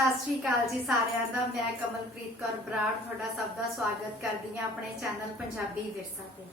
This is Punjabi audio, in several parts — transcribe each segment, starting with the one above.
ਸਤਿ ਸ਼੍ਰੀ ਅਕਾਲ ਜੀ ਸਾਰਿਆਂ ਦਾ। ਮੈਂ ਕਮਲਪ੍ਰੀਤ ਕੌਰ ਬਰਾੜ ਤੁਹਾਡਾ ਸਭ ਦਾ ਸਵਾਗਤ ਕਰਦੀ ਹਾਂ ਆਪਣੇ ਚੈਨਲ ਪੰਜਾਬੀ ਵਿਰਸਾ ਤੇ।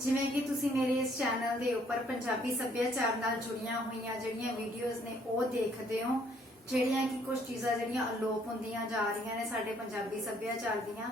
ਜਿਵੇਂ ਕਿ ਤੁਸੀਂ ਮੇਰੇ ਇਸ ਚੈਨਲ ਦੇ ਉੱਪਰ ਪੰਜਾਬੀ ਸੱਭਿਆਚਾਰ ਨਾਲ ਜੁੜੀਆਂ ਹੋਈਆਂ ਜਿਹੜੀਆਂ ਵੀਡੀਓਜ਼ ਨੇ, ਉਹ ਦੇਖਦੇ ਹੋ, ਜਿਹੜੀਆਂ ਕਿ ਕੁਝ ਚੀਜ਼ਾਂ ਜਿਹੜੀਆਂ ਅਲੋਪ ਹੁੰਦੀਆਂ ਜਾ ਰਹੀਆਂ ਨੇ ਸਾਡੇ ਪੰਜਾਬੀ ਸੱਭਿਆਚਾਰ ਦੀਆਂ,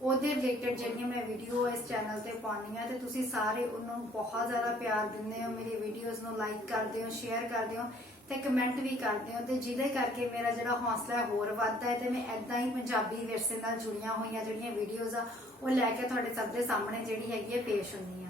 ਉਹਦੇ ਰਿਲੇਟਡ ਜਿਹੜੀਆਂ ਮੈਂ ਵੀਡੀਓ ਇਸ ਚੈਨਲ ਤੇ ਪਾਉਂਦੀ ਆ ਤੇ ਤੁਸੀਂ ਸਾਰੇ ਉਹਨੂੰ ਬਹੁਤ ਜ਼ਿਆਦਾ ਪਿਆਰ ਦਿੰਦੇ ਹੋ, ਮੇਰੀ ਵੀਡੀਓਜ਼ ਨੂੰ ਲਾਈਕ ਕਰਦੇ ਹੋ ਸ਼ੇਅਰ ਕਰਦੇ ਹੋ ਤੇ ਕਮੈਂਟ ਵੀ ਕਰਦੇ ਹੋ ਤੇ ਜਿਹਦੇ ਕਰਕੇ ਮੇਰਾ ਜਿਹੜਾ ਹੌਸਲਾ ਹੋਰ ਵੱਧਦਾ ਹੈ ਤੇ ਮੈਂ ਐਦਾਂ ਹੀ ਪੰਜਾਬੀ ਵਿਰਸੇ ਨਾਲ ਜੁੜੀਆਂ ਹੋਈਆਂ ਜਿਹੜੀਆਂ ਵੀਡੀਓਜ਼ ਆ, ਉਹ ਲੈ ਕੇ ਤੁਹਾਡੇ ਸਭ ਦੇ ਸਾਹਮਣੇ ਜਿਹੜੀ ਹੈਗੀ ਹੈ ਪੇਸ਼ ਹੁੰਦੀ ਆ।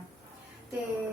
ਤੇ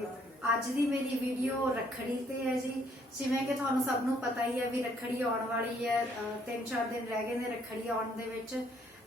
ਅੱਜ ਦੀ ਮੇਰੀ ਵੀਡੀਓ ਰੱਖੜੀ ਤੇ ਹੈ ਜੀ। ਜਿਵੇਂ ਕਿ ਤੁਹਾਨੂੰ ਸਭ ਨੂੰ ਪਤਾ ਹੀ ਹੈ ਵੀ ਰੱਖੜੀ ਆਉਣ ਵਾਲੀ ਹੈ, ਅਹ ਤਿੰਨ ਚਾਰ ਦਿਨ ਰਹਿ ਗਏ ਨੇ ਰੱਖੜੀ ਆਉਣ ਦੇ ਵਿੱਚ,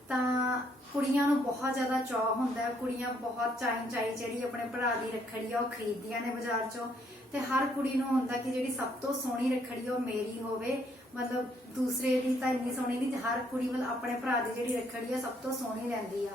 ਤਾਂ ਕੁੜੀਆਂ ਨੂੰ ਬਹੁਤ ਜ਼ਿਆਦਾ ਚਾਅ ਹੁੰਦਾ ਹੈ। ਕੁੜੀਆਂ ਬਹੁਤ ਚਾਹੀ ਚਾਈ ਜਿਹੜੀ ਆਪਣੇ ਭਰਾ ਦੀ ਰੱਖੜੀ ਆ, ਉਹ ਖਰੀਦਦੀਆਂ ਨੇ ਬਾਜ਼ਾਰ ਚੋਂ। ਤੇ ਹਰ ਕੁੜੀ ਨੂੰ ਹੁੰਦਾ ਕਿ ਜਿਹੜੀ ਸਭ ਤੋਂ ਸੋਹਣੀ ਰੱਖੜੀ ਉਹ ਮੇਰੀ ਹੋਵੇ। ਮਤਲਬ ਦੂਸਰੇ ਦੀ ਤਾਂ ਇੰਨੀ ਸੋਹਣੀ ਨਹੀਂ, ਹਰ ਕੁੜੀ ਮਤਲਬ ਆਪਣੇ ਭਰਾ ਦੀ ਜਿਹੜੀ ਰੱਖੜੀ ਆ, ਸਭ ਤੋਂ ਸੋਹਣੀ ਰਹਿੰਦੀ ਆ।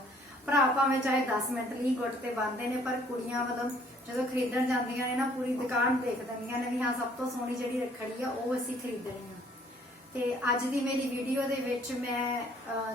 ਭਰਾ ਭਾਵੇਂ ਚਾਹੇ 10 ਮਿੰਟ ਲਈ ਗੁੱਟ ਤੇ ਬੰਨਦੇ ਨੇ, ਪਰ ਕੁੜੀਆਂ ਮਤਲਬ ਜਦੋਂ ਖਰੀਦਣ ਜਾਂਦੀਆਂ ਨੇ ਨਾ, ਪੂਰੀ ਦੁਕਾਨ ਦੇਖ ਦਿੰਦੀਆਂ ਨੇ ਵੀ ਹਾਂ, ਸਭ ਤੋਂ ਸੋਹਣੀ ਜਿਹੜੀ ਰੱਖੜੀ ਆ, ਉਹ ਅਸੀਂ ਖਰੀਦਣੀ ਆ। ਤੇ ਅੱਜ ਦੀ ਮੇਰੀ ਵੀਡੀਓ ਦੇ ਵਿੱਚ ਮੈਂ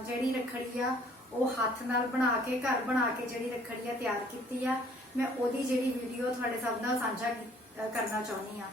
ਜਿਹੜੀ ਰੱਖੜੀ ਆ, ਉਹ ਹੱਥ ਨਾਲ ਬਣਾ ਕੇ, ਘਰ ਬਣਾ ਕੇ ਜਿਹੜੀ ਰੱਖੜੀ ਆ ਤਿਆਰ ਕੀਤੀ ਆ। ਮੈਂ ਉਹਦੀ ਜਿਹੜੀ ਵੀਡੀਓ ਤੁਹਾਡੇ ਸਭ ਨਾਲ ਸਾਂਝਾ ਕੀਤੀ ਕਰਨਾ ਚਾਹੁੰਦੀ ਆ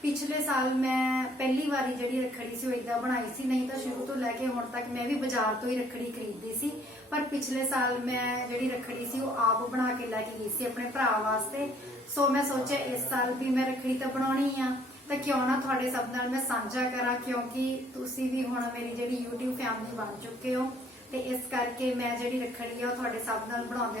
ਪਿਛਲੇ ਸਾਲ ਮੈਂ ਪਹਿਲੀ ਵਾਰੀ ਜਿਹੜੀ ਰੱਖੜੀ ਸੀ ਉਹ ਇਦਾਂ ਬਣਾਈ ਸੀ, ਨਹੀਂ ਤਾਂ ਸ਼ੁਰੂ ਤੋਂ ਲੈ ਕੇ ਹੁਣ ਤੱਕ ਮੈਂ ਵੀ ਬਾਜ਼ਾਰ ਤੋਂ ਹੀ ਰੱਖੜੀ ਖਰੀਦਦੀ ਸੀ। ਪਰ ਪਿਛਲੇ ਸਾਲ ਮੈਂ ਜਿਹੜੀ ਰੱਖੜੀ ਸੀ ਉਹ ਆਪ ਬਣਾ ਕੇ ਲੈ ਕੇ ਗਈ ਸੀ ਆਪਣੇ ਭਰਾ ਵਾਸਤੇ। ਸੋ ਮੈਂ ਸੋਚਿਆ ਇਸ ਸਾਲ ਵੀ ਮੈਂ ਰੱਖੜੀ ਤਾਂ ਬਣਾਉਣੀ ਆ। ਤਾਂ ਕਿਉਂ ਨਾ ਤੁਹਾਡੇ ਸਭ ਨਾਲ ਮੈਂ ਸਾਂਝਾ ਕਰਾਂ, ਕਿਉਂਕਿ ਤੁਸੀਂ ਵੀ ਹੁਣ ਮੇਰੀ ਜਿਹੜੀ YouTube ਫੈਮਿਲੀ ਬਣ ਚੁੱਕੇ ਹੋ। ਤੇ ਇਸ ਕਰਕੇ ਮੈਂ ਜਿਹੜੀ ਰੱਖੜੀ ਆ ਉਹ ਤੁਹਾਡੇ ਸਭ ਨਾਲ ਬਣਾਉਂਦੇ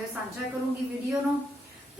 ਹੋਏ ਸਾਂਝਾ ਕਰੂੰਗੀ ਵੀਡੀਓ ਨੂੰ।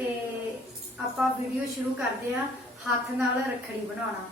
ਤੇ ਆਪਾਂ ਵੀਡੀਓ ਸ਼ੁਰੂ ਕਰਦੇ ਆ ਹੱਥ ਨਾਲ ਰੱਖੜੀ ਬਣਾਉਣਾ।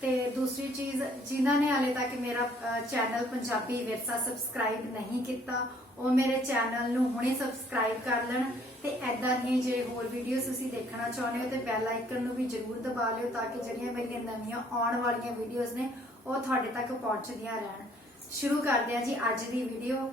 ਤੇ ਦੂਸਰੀ ਚੀਜ਼, ਜਿਨ੍ਹਾਂ ਨੇ ਹਾਲੇ ਤੱਕ ਮੇਰਾ ਚੈਨਲ ਪੰਜਾਬੀ ਵਿਰਸਾ ਸਬਸਕ੍ਰਾਈਬ ਨਹੀਂ ਕੀਤਾ, ਉਹ ਮੇਰੇ ਚੈਨਲ ਨੂੰ ਹੁਣੇ ਸਬਸਕ੍ਰਾਈਬ ਕਰ ਲੈਣ ਤੇ ਐਦਾਂ ਦੀਆਂ ਜੇ ਹੋਰ ਵੀਡੀਓਜ਼ ਤੁਸੀਂ ਦੇਖਣਾ ਚਾਹੁੰਦੇ ਹੋ ਤੇ ਬੈਲ ਆਈਕਨ ਨੂੰ ਵੀ ਜਰੂਰ ਦਬਾ ਲਿਓ ਤਾਂ ਕਿ ਜਿਹੜੀਆਂ ਮੇਰੀਆਂ ਨਵੀਆਂ ਆਉਣ ਵਾਲੀਆਂ ਵੀਡੀਓਜ਼ ਨੇ, ਉਹ ਤੁਹਾਡੇ ਤੱਕ ਪਹੁੰਚਦੀਆਂ ਰਹਿਣ। ਸ਼ੁਰੂ ਕਰਦੇ ਹਾਂ ਜੀ ਅੱਜ ਦੀ ਵੀਡੀਓ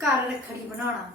ਘਰ ਰੱਖੜੀ ਬਣਾਉਣਾ।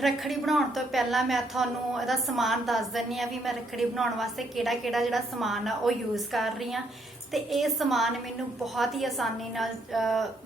ਰੱਖੜੀ ਬਣਾਉਣ ਤੋਂ ਪਹਿਲਾਂ ਮੈਂ ਤੁਹਾਨੂੰ ਇਹਦਾ ਸਮਾਨ ਦੱਸ ਦਿੰਨੀ ਆ ਵੀ ਮੈਂ ਰੱਖੜੀ ਬਣਾਉਣ ਵਾਸਤੇ ਕਿਹੜਾ ਕਿਹੜਾ ਜਿਹੜਾ ਸਮਾਨ ਆ ਉਹ ਯੂਜ਼ ਕਰ ਰਹੀ ਆ ਤੇ ਇਹ ਸਮਾਨ ਮੈਨੂੰ ਬਹੁਤ ਹੀ ਆਸਾਨੀ ਨਾਲ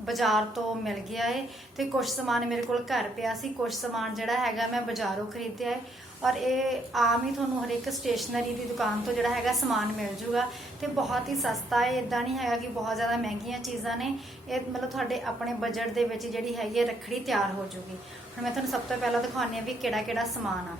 ਬਾਜ਼ਾਰ ਤੋਂ ਮਿਲ ਗਿਆ ਏ। ਤੇ ਕੁਝ ਸਮਾਨ ਮੇਰੇ ਕੋਲ ਘਰ ਪਿਆ ਸੀ ਕੁਝ ਸਮਾਨ ਜਿਹੜਾ ਹੈਗਾ ਮੈਂ ਬਾਜ਼ਾਰੋਂ ਖਰੀਦਿਆ ਏ। ਔਰ ਇਹ ਆਮ ਹੀ ਤੁਹਾਨੂੰ ਹਰੇਕ ਸਟੇਸ਼ਨਰੀ ਦੀ ਦੁਕਾਨ ਤੋਂ ਜਿਹੜਾ ਹੈਗਾ ਸਮਾਨ ਮਿਲ ਜੂਗਾ। ਤੇ ਬਹੁਤ ਹੀ ਸਸਤਾ ਹੈ ਇਦਾਂ ਨਹੀਂ ਹੈਗਾ ਕਿ ਬਹੁਤ ਜ਼ਿਆਦਾ ਮਹਿੰਗੀਆਂ ਚੀਜ਼ਾਂ ਨੇ। ਇਹ ਮਤਲਬ ਤੁਹਾਡੇ ਆਪਣੇ ਬਜਟ ਦੇ ਵਿੱਚ ਜਿਹੜੀ ਹੈਗੀ ਹੈ ਰੱਖੜੀ ਤਿਆਰ ਹੋ ਜੂਗੀ। ਹੁਣ ਮੈਂ ਤੁਹਾਨੂੰ ਸਭ ਤੋਂ ਪਹਿਲਾਂ ਦਿਖਾਉਂਦੀ ਹਾਂ ਵੀ ਕਿਹੜਾ ਕਿਹੜਾ ਸਮਾਨ ਆ।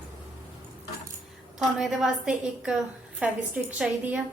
ਤੁਹਾਨੂੰ ਇਹਦੇ ਵਾਸਤੇ ਇੱਕ ਫੈਵਿਸਟਿਕ ਚਾਹੀਦੀ ਆ।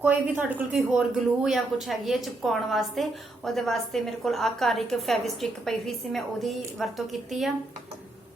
ਕੋਈ ਵੀ ਤੁਹਾਡੇ ਕੋਲ ਕੋਈ ਹੋਰ ਗਲੂ ਜਾਂ ਕੁਝ ਹੈਗੀ ਹੈ ਚਿਪਕਾਉਣ ਵਾਸਤੇ, ਉਹਦੇ ਵਾਸਤੇ ਮੇਰੇ ਕੋਲ ਆ ਘਰ ਇੱਕ ਫੈਵਿਸਟਿਕ ਪਈ ਹੋਈ ਸੀ, ਮੈਂ ਉਹਦੀ ਵਰਤੋਂ ਕੀਤੀ ਆ।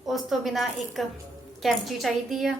ਉਸ ਤੋਂ ਬਿਨਾ ਇੱਕ ਕੈਂਚੀ ਚਾਹੀਦੀ ਆ।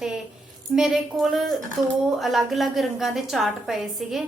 ਤੇ ਮੇਰੇ ਕੋਲ ਦੋ ਅਲੱਗ-ਅਲੱਗ ਰੰਗਾਂ ਦੇ ਚਾਰਟ ਪਏ ਸੀਗੇ।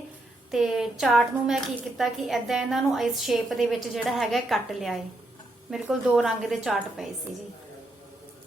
ਤੇ ਚਾਰਟ ਨੂੰ ਮੈਂ ਕੀ ਕੀਤਾ ਕਿ ਐਦਾਂ ਇਹਨਾਂ ਨੂੰ ਇਸ ਸ਼ੇਪ ਦੇ ਵਿੱਚ ਜਿਹੜਾ ਹੈਗਾ ਕੱਟ ਲਿਆ ਏ। ਮੇਰੇ ਕੋਲ ਦੋ ਰੰਗ ਦੇ ਚਾਟ ਪਏ ਸੀ ਜੀ।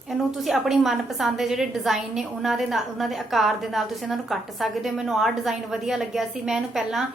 ਇਹਨੂੰ ਤੁਸੀਂ ਆਪਣੀ ਮਨਪਸੰਦ ਦੇ ਜਿਹੜੇ ਡਿਜ਼ਾਈਨ ਨੇ ਉਹਨਾਂ ਦੇ ਨਾਲ ਉਹਨਾਂ ਦੇ ਆਕਾਰ ਦੇ ਨਾਲ ਤੁਸੀਂ ਇਹਨਾਂ ਨੂੰ ਕੱਟ ਸਕਦੇ ਹੋ। ਮੈਨੂੰ ਆਹ ਡਿਜ਼ਾਈਨ ਵਧੀਆ ਲੱਗਿਆ ਸੀ। ਮੈਂ ਇਹਨੂੰ ਪਹਿਲਾਂ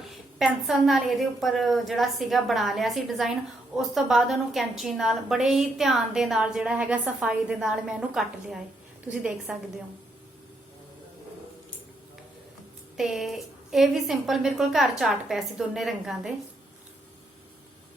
ਪੈਨਸਲ ਨਾਲ ਇਹਦੇ ਉੱਪਰ ਜਿਹੜਾ ਸੀਗਾ ਬਣਾ ਲਿਆ ਸੀ ਡਿਜ਼ਾਈਨ ਉਸ ਤੋਂ ਬਾਅਦ ਉਹਨੂੰ ਕੈਂਚੀ ਨਾਲ ਬੜੇ ਹੀ ਧਿਆਨ ਦੇ ਨਾਲ ਜਿਹੜਾ ਹੈਗਾ ਸਫ਼ਾਈ ਦੇ ਨਾਲ ਮੈਂ ਇਹਨੂੰ ਕੱਟ ਲਿਆ ਏ। ਤੁਸੀਂ ਦੇਖ ਸਕਦੇ ਹੋ। ਤੇ ਇਹ ਵੀ ਸਿੰਪਲ, ਮੇਰੇ ਕੋਲ ਘਰ ਚਾਟ ਪਿਆ ਸੀ ਦੋਨੇ ਰੰਗਾਂ ਦੇ।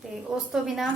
ਤੇ ਉਸ ਤੋਂ ਬਿਨਾ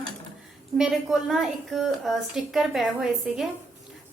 ਮੇਰੇ ਕੋਲ ਨਾ ਇੱਕ ਸਟicker ਪਏ ਹੋਏ ਸੀਗੇ।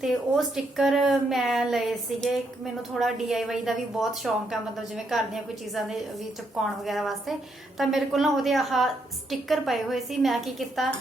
ਤੇ ਉਹ ਸਟicker ਮੈਂ ਲਏ ਸੀਗੇ। ਮੈਨੂੰ ਥੋੜਾ DIY ਦਾ ਵੀ ਬਹੁਤ ਸ਼ੌਂਕ ਆ, ਮਤਲਬ ਜਿਵੇਂ ਘਰ ਦੀਆਂ ਕੋਈ ਚੀਜ਼ਾਂ ਦੇ ਵੀ ਚਿਪਕਾਉਣ ਵਗੈਰਾ ਵਾਸਤੇ। ਤਾਂ ਮੇਰੇ ਕੋਲ ਨਾ ਉਹਦੇ ਆਹ ਸਟicker ਪਏ ਹੋਏ ਸੀ। ਮੈਂ ਕੀ ਕੀਤਾ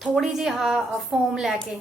ਥੋੜੀ ਜਿਹੀ ਆਹ ਫੋਮ ਲੈ ਕੇ,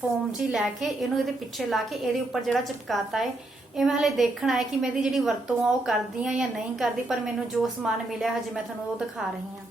ਫੋਮ ਜੀ ਲੈ ਕੇ ਇਹਨੂੰ ਇਹਦੇ ਪਿੱਛੇ ਲਾ ਕੇ ਇਹਦੇ ਉੱਪਰ ਜਿਹੜਾ ਚਿਪਕਾਤਾ ਹੈ ਇਹ ਮੈਂ ਹਲੇ ਦੇਖਣਾ ਹੈ ਕਿ ਮੈਂ ਇਹਦੀ ਜਿਹੜੀ ਵਰਤੋਂ ਆ ਉਹ ਕਰਦੀ ਆ ਜਾਂ ਨਹੀਂ ਕਰਦੀ, ਪਰ ਮੈਨੂੰ ਜੋ ਸਮਾਨ ਮਿਲਿਆ, ਹਜੇ ਮੈਂ ਤੁਹਾਨੂੰ ਉਹ ਦਿਖਾ ਰਹੀ ਹਾਂ।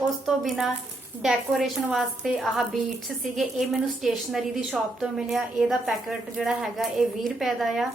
ਉਸ ਤੋਂ ਬਿਨਾ ਡੈਕੋਰੇਸ਼ਨ ਵਾਸਤੇ ਆਹ ਬੀਟਸ ਸੀਗੇ, ਇਹ ਮੈਨੂੰ ਸਟੇਸ਼ਨਰੀ ਦੀ ਸ਼ਾਪ ਤੋਂ ਮਿਲਿਆ। ਇਹਦਾ ਪੈਕੇਟ ਜਿਹੜਾ ਹੈਗਾ, ਇਹ 20 ਰੁਪਏ ਦਾ ਆ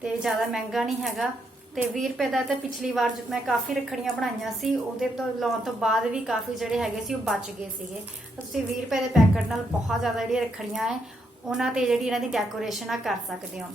ਤੇ ਜ਼ਿਆਦਾ ਮਹਿੰਗਾ ਨਹੀਂ ਹੈਗਾ। ਤੇ 20 ਰੁਪਏ ਦਾ ਤਾਂ ਪਿਛਲੀ ਵਾਰ ਜਦ ਮੈਂ ਕਾਫੀ ਰੱਖੜੀਆਂ ਬਣਾਈਆਂ ਸੀ, ਉਹਦੇ ਤੋਂ ਲਾਉਣ ਤੋਂ ਬਾਅਦ ਵੀ ਕਾਫੀ ਜਿਹੜੇ ਹੈਗੇ ਸੀ, ਉਹ ਬਚ ਗਏ ਸੀਗੇ। ਤੁਸੀਂ 20 ਰੁਪਏ ਦੇ ਪੈਕੇਟ ਨਾਲ ਬਹੁਤ ਜ਼ਿਆਦਾ ਜਿਹੜੀਆਂ ਰੱਖੜੀਆਂ ਹੈ, ਉਹਨਾਂ ਤੇ ਜਿਹੜੀ ਇਹਨਾਂ ਦੀ ਡੈਕੋਰੇਸ਼ਨ ਆ, ਕਰ ਸਕਦੇ ਹੋ।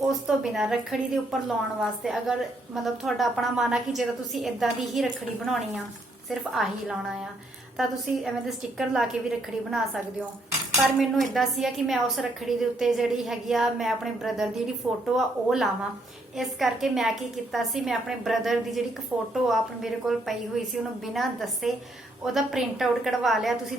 ਉਸ ਤੋਂ ਬਿਨਾ ਰੱਖੜੀ ਦੇ ਉੱਪਰ ਲਾਉਣ ਵਾਸਤੇ ਅਗਰ ਮਤਲਬ ਤੁਹਾਡਾ ਆਪਣਾ ਮਨ ਆ ਕਿ ਜੇ ਤਾਂ ਤੁਸੀਂ ਇਦਾਂ ਦੀ ਹੀ ਰੱਖੜੀ ਬਣਾਉਣੀ ਆ, ਸਿਰਫ ਆਹੀ ਲਾਉਣਾ ਆ, ਤਾਂ ਤੁਸੀਂ ਐਵੇਂ ਦੇ ਸਟicker ਲਾ ਕੇ ਵੀ ਰੱਖੜੀ ਬਣਾ ਸਕਦੇ ਹੋ। ਪਰ ਮੈਨੂੰ ਇਦਾਂ ਸੀਗਾ ਕਿ ਮੈਂ ਉਸ ਰੱਖੜੀ ਦੇ ਉੱਤੇ ਜਿਹੜੀ ਹੈਗੀ ਆ, ਮੈਂ ਆਪਣੇ ਬ੍ਰਦਰ ਦੀ ਜਿਹੜੀ ਫੋਟੋ ਆ, ਉਹ ਲਾਵਾਂ। ਇਸ ਕਰਕੇ ਮੈਂ ਕੀ ਕੀਤਾ ਸੀ, ਮੈਂ ਆਪਣੇ ਬ੍ਰਦਰ ਦੀ ਜਿਹੜੀ ਇੱਕ ਫੋਟੋ ਆ, ਆਪਣੇ ਮੇਰੇ ਕੋਲ ਪਈ ਹੋਈ ਸੀ, ਉਹਨੂੰ ਬਿਨਾਂ ਦੱਸੇ ਉਹਦਾ ਪ੍ਰਿੰਟ ਆਊਟ ਕਢਵਾ ਲਿਆ। ਤੁਸੀਂ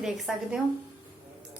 ਦੇਖ ਸਕਦੇ ਹੋ।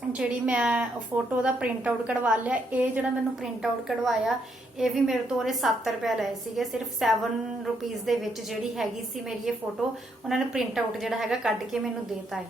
ਜਿਹੜੀ ਮੈਂ ਫੋਟੋ ਦਾ ਪ੍ਰਿੰਟ ਆਊਟ ਕਢਵਾ ਲਿਆ, ਇਹ ਜਿਹੜਾ ਮੈਨੂੰ ਪ੍ਰਿੰਟ ਆਊਟ ਕਢਵਾਇਆ, ਇਹ ਵੀ ਮੇਰੇ ਤੋਂ ਉਹਨੇ 7 ਰੁਪਏ ਲਏ ਸੀਗੇ, ਸਿਰਫ 7 ਰੁਪੀਸ ਦੇ ਵਿੱਚ ਜਿਹੜੀ ਹੈਗੀ ਸੀ ਮੇਰੀ ਇਹ ਫੋਟੋ ਉਹਨਾਂ ਨੇ ਪ੍ਰਿੰਟ ਆਊਟ ਜਿਹੜਾ ਹੈਗਾ ਕੱਢ ਕੇ ਮੈਨੂੰ ਦੇਤਾ ਹੈ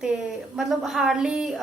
ਤੇ ਮਤਲਬ ਹਾਰਡਲੀ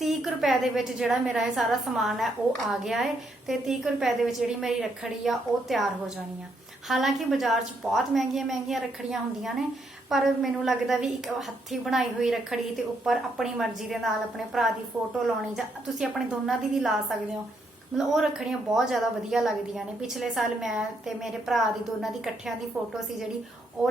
30 ਕੁ ਰੁਪਏ ਦੇ ਵਿੱਚ ਜਿਹੜਾ ਮੇਰਾ ਇਹ ਸਾਰਾ ਸਮਾਨ ਹੈ, ਉਹ ਆ ਗਿਆ ਹੈ ਤੇ 30 ਕੁ ਰੁਪਏ ਦੇ ਵਿੱਚ ਜਿਹੜੀ ਮੇਰੀ ਰੱਖੜੀ ਆ, ਉਹ ਤਿਆਰ ਹੋ ਜਾਣੀ ਆ। ਹਾਲਾਂਕਿ ਬਾਜ਼ਾਰ 'ਚ ਬਹੁਤ ਮਹਿੰਗੀਆਂ ਮਹਿੰਗੀਆਂ ਰੱਖੜੀਆਂ ਹੁੰਦੀਆਂ ਨੇ, ਪਰ ਮੈਨੂੰ ਲੱਗਦਾ ਵੀ ਇੱਕ ਹੱਥੀ ਬਣਾਈ ਹੋਈ ਰੱਖੜੀ ਤੇ ਉੱਪਰ ਆਪਣੀ ਮਰਜ਼ੀ ਦੇ ਨਾਲ ਆਪਣੇ ਭਰਾ ਦੀ ਫੋਟੋ ਲਾਉਣੀ ਜਾਂ ਤੁਸੀਂ ਆਪਣੇ ਦੋਨਾਂ ਦੀ ਵੀ ਲਾ ਸਕਦੇ ਹੋ। ਮਤਲਬ ਉਹ ਰੱਖੜੀਆਂ ਬਹੁਤ ਜ਼ਿਆਦਾ ਵਧੀਆ ਲੱਗਦੀਆਂ ਨੇ। ਪਿਛਲੇ ਸਾਲ ਮੈਂ ਤੇ ਮੇਰੇ ਭਰਾ ਦੀ ਦੋਨਾਂ ਦੀ ਇਕੱਠਿਆਂ ਦੀ ਫੋਟੋ ਸੀ ਜਿਹੜੀ ਉਹ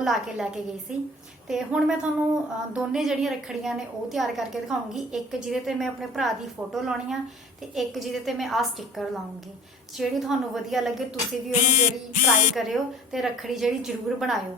ਲਾ ਕੇ, ਲੈ ਕੇ ਗਈ ਸੀ। ਤੇ ਹੁਣ ਮੈਂ ਤੁਹਾਨੂੰ ਦੋਨੇ ਜਿਹੜੀਆਂ ਰੱਖੜੀਆਂ ਨੇ ਉਹ ਤਿਆਰ ਕਰਕੇ ਦਿਖਾਉਂਗੀ। ਇੱਕ ਜਿਹਦੇ ਤੇ ਮੈਂ ਆਪਣੇ ਭਰਾ ਦੀ ਫੋਟੋ ਲਾਉਣੀ ਆ ਤੇ ਇੱਕ ਜਿਹਦੇ ਤੇ ਮੈਂ ਆ ਸਟicker ਲਾਉਂਗੀ। ਜਿਹੜੀ ਤੁਹਾਨੂੰ ਵਧੀਆ ਲੱਗੇ, ਤੁਸੀਂ ਵੀ ਉਹਨੂੰ ਜਿਹੜੀ ਟਰਾਈ ਕਰਿਓ ਤੇ ਰੱਖੜੀ ਜਿਹੜੀ ਜ਼ਰੂਰ ਬਣਾਇਓ।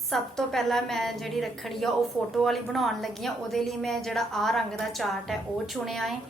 ਸਭ ਤੋਂ ਪਹਿਲਾਂ ਮੈਂ ਜਿਹੜੀ ਰੱਖੜੀ ਆ, ਉਹ ਫੋਟੋ ਵਾਲੀ ਬਣਾਉਣ ਲੱਗੀ ਆ। ਉਹਦੇ ਲਈ ਮੈਂ ਜਿਹੜਾ ਆ ਰੰਗ ਦਾ ਚਾਰਟ ਹੈ, ਉਹ ਚੁਣਿਆ ਹੈ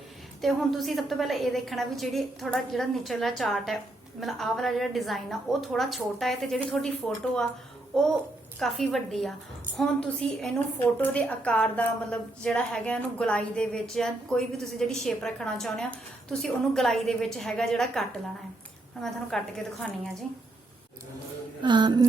ਤੇ ਹੁਣ ਤੁਸੀਂ ਸਭ ਤੋਂ ਪਹਿਲਾਂ ਇਹ ਦੇਖਣਾ ਵੀ ਜਿਹੜੀ ਥੋੜਾ ਜਿਹੜਾ ਨੀਚੇਲਾ ਚਾਰਟ ਹੈ ਮਤਲਬ ਆਹ ਵਾਲਾ ਜਿਹੜਾ ਡਿਜ਼ਾਈਨ ਆ, ਉਹ ਥੋੜਾ ਛੋਟਾ ਹੈ ਤੇ ਜਿਹੜੀ ਤੁਹਾਡੀ ਫੋਟੋ ਆ, ਉਹ ਕਾਫੀ ਵੱਡੀ ਆ। ਹੁਣ ਤੁਸੀਂ ਇਹਨੂੰ ਫੋਟੋ ਦੇ ਆਕਾਰ ਦਾ ਮਤਲਬ ਜਿਹੜਾ ਹੈਗਾ ਇਹਨੂੰ ਗਲਾਈ ਦੇ ਵਿੱਚ ਜਾਂ ਕੋਈ ਵੀ ਤੁਸੀਂ ਜਿਹੜੀ ਸ਼ੇਪ ਰੱਖਣਾ ਚਾਹੁੰਦੇ ਹੋ ਤੁਸੀਂ ਉਹਨੂੰ ਗਲਾਈ ਦੇ ਵਿੱਚ ਹੈਗਾ ਜਿਹੜਾ ਕੱਟ ਲੈਣਾ ਹੈ। ਹੁਣ ਮੈਂ ਤੁਹਾਨੂੰ ਕੱਟ ਕੇ ਦਿਖਾਉਣੀ ਆ ਜੀ।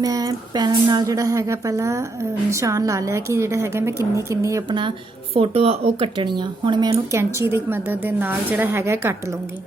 ਮੈਂ ਪੈਨ ਨਾਲ ਜਿਹੜਾ ਹੈਗਾ ਪਹਿਲਾਂ ਨਿਸ਼ਾਨ ਲਾ ਲਿਆ ਕਿ ਜਿਹੜਾ ਹੈਗਾ ਮੈਂ ਕਿੰਨੀ ਕਿੰਨੀ ਆਪਣਾ ਫੋਟੋ ਆ ਉਹ ਕੱਟਣੀ ਆ। ਹੁਣ ਮੈਂ ਇਹਨੂੰ ਕੈਂਚੀ ਦੀ ਮਦਦ ਦੇ ਨਾਲ ਜਿਹੜਾ ਹੈਗਾ ਕੱਟ ਲਵਾਂਗੀ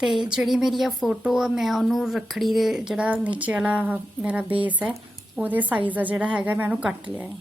ਤੇ ਜਿਹੜੀ ਮੇਰੀ ਆ ਫੋਟੋ ਆ, ਮੈਂ ਉਹਨੂੰ ਰੱਖੜੀ ਦੇ ਜਿਹੜਾ ਨੀਚੇ ਵਾਲਾ ਮੇਰਾ ਬੇਸ ਹੈ, ਉਹਦੇ ਸਾਈਜ਼ ਦਾ ਜਿਹੜਾ ਹੈਗਾ ਮੈਂ ਉਹਨੂੰ ਕੱਟ ਲਿਆ ਹੈ।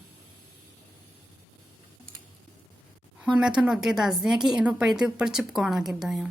ਹੁਣ ਮੈਂ ਤੁਹਾਨੂੰ ਅੱਗੇ ਦੱਸਦੀ ਆ ਕਿ ਇਹਨੂੰ ਪਈ ਦੇ ਉੱਪਰ ਚਿਪਕਾਉਣਾ ਕਿੱਦਾਂ ਆ।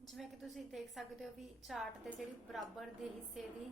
ਜਿਵੇਂ ਕਿ ਤੁਸੀਂ ਦੇਖ ਸਕਦੇ ਹੋ ਵੀ ਚਾਰਟ ਦੇ ਜਿਹੜੀ ਬਰਾਬਰ ਦੇ ਹਿੱਸੇ ਦੀ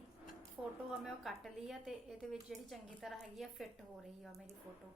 ਫੋਟੋ ਆ, ਮੈਂ ਉਹ ਕੱਟ ਲਈ ਆ ਤੇ ਇਹਦੇ ਵਿੱਚ ਜਿਹੜੀ ਚੰਗੀ ਤਰ੍ਹਾਂ ਹੈਗੀ ਆ ਫਿੱਟ ਹੋ ਰਹੀ ਆ ਮੇਰੀ ਫੋਟੋ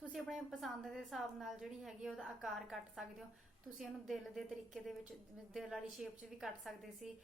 ਤੁਸੀਂ ਆਪਣੇ ਪਸੰਦ ਦੇ ਹਿਸਾਬ ਨਾਲ ਜਿਹੜੀ ਹੈਗੀ ਆ, ਉਹਦਾ ਆਕਾਰ ਕੱਟ ਸਕਦੇ ਹੋ। ਤੁਸੀਂ ਇਹਨੂੰ ਦਿਲ ਦੇ ਤਰੀਕੇ ਦੇ ਵਿੱਚ, ਦਿਲ ਵਾਲੀ ਸ਼ੇਪ 'ਚ ਵੀ ਕੱਟ ਸਕਦੇ ਸੀ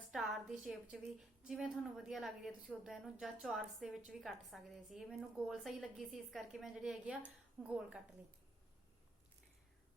ਸਟਾਰ ਦੀ ਸ਼ੇਪ 'ਚ ਵੀ, ਜਿਵੇਂ ਤੁਹਾਨੂੰ ਵਧੀਆ ਲੱਗਦੀ ਹੈ ਤੁਸੀਂ ਉਦਾਂ ਇਹਨੂੰ ਜਾਂ ਚੌਰਸ ਦੇ ਵਿੱਚ ਵੀ ਕੱਟ ਸਕਦੇ ਸੀ। ਇਹ ਮੈਨੂੰ ਗੋਲ ਸਹੀ ਲੱਗੀ ਸੀ, ਇਸ ਕਰਕੇ ਮੈਂ ਜਿਹੜੀ ਹੈਗੀ ਆ ਗੋਲ ਕੱਟ ਲਈ।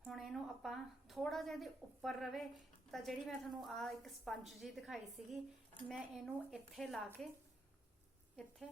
ਹੁਣ ਇਹਨੂੰ ਆਪਾਂ ਥੋੜਾ ਜਿਹਾ ਦੇ ਉੱਪਰ ਰਵੇ, ਤਾਂ ਜਿਹੜੀ ਮੈਂ ਤੁਹਾਨੂੰ ਆ ਇੱਕ ਸਪੰਜ ਜੀ ਦਿਖਾਈ ਸੀਗੀ, ਮੈਂ ਇਹਨੂੰ ਇੱਥੇ ਲਾ ਕੇ, ਇੱਥੇ,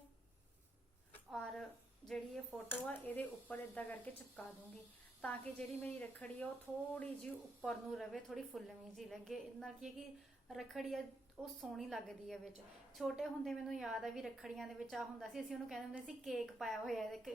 ਔਰ ਜਿਹੜੀ ਇਹ ਫੋਟੋ ਆ, ਇਹਦੇ ਉੱਪਰ ਇਦਾਂ ਕਰਕੇ ਚਿਪਕਾ ਦੂੰਗੀ। ਤਾਂ ਕਿ ਜਿਹੜੀ ਮੇਰੀ ਰੱਖੜੀ ਆ ਉਹ ਥੋੜੀ ਜਿਹੀ ਉੱਪਰ ਨੂੰ ਰਵੇ ਥੋੜੀ ਫੁੱਲਵੀਂ ਜੀ ਲੱਗੇ। ਇਹਨਾਂ ਕੀ ਹੈ ਕਿ ਰੱਖੜੀ ਆ, ਉਹ ਸੋਹਣੀ ਲੱਗਦੀ ਹੈ ਵਿੱਚ। ਛੋਟੇ ਹੁੰਦੇ ਮੈਨੂੰ ਯਾਦ ਆ ਵੀ ਰੱਖੜੀਆਂ ਦੇ ਵਿੱਚ ਆ ਹੁੰਦਾ ਸੀ, ਅਸੀਂ ਉਹਨੂੰ ਕਹਿੰਦੇ ਹੁੰਦੇ ਸੀ ਕੇਕ ਪਾਇਆ ਹੋਇਆ ਹੈ ਇੱਕ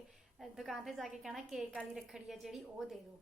ਦੁਕਾਨ ਤੇ ਜਾ ਕੇ ਕਹਿਣਾ ਕੇਕ ਵਾਲੀ ਰੱਖੜੀ ਆ ਜਿਹੜੀ ਉਹ ਦੇ ਦਿਓ।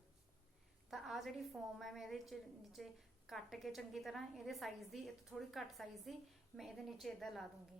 ਤਾਂ ਆ ਜਿਹੜੀ ਫੋਮ ਹੈ ਮੈਂ ਇਹਦੇ ਚ ਨੀਚੇ ਕੱਟ ਕੇ ਚੰਗੀ ਤਰ੍ਹਾਂ ਇਹਦੇ ਸਾਈਜ਼ ਦੀ, ਇਹ ਥੋੜੀ ਘੱਟ ਸਾਈਜ਼ ਦੀ, ਮੈਂ ਇਹਦੇ ਨੀਚੇ ਇਦਾਂ ਲਾ ਦੂੰਗੀ।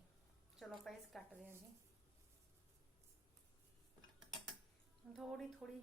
ਚਲੋ ਆਪਾਂ ਇਸ ਕੱਟਦੇ ਹਾਂ ਜੀ। ਥੋੜੀ ਥੋੜੀ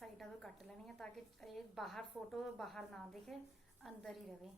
ਸਾਈਡਾਂ ਤੋਂ ਕੱਟ ਲੈਣੀ ਹੈ ਤਾਂ ਕਿ ਇਹ ਬਾਹਰ ਫੋਟੋ ਬਾਹਰ ਨਾ ਦਿਖੇ, ਅੰਦਰ ਹੀ ਰਵੇ।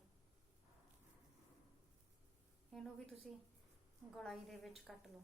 ਇਹਨੂੰ ਵੀ ਤੁਸੀਂ ਗੋਲਾਈ ਦੇ ਵਿੱਚ ਕੱਟ ਲਓ।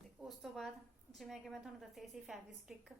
ਤੇ ਉਸ ਤੋਂ ਬਾਅਦ ਜਿਵੇਂ ਕਿ ਮੈਂ ਤੁਹਾਨੂੰ ਦੱਸਿਆ ਸੀ ਫੈਵਿਸਟਿਕ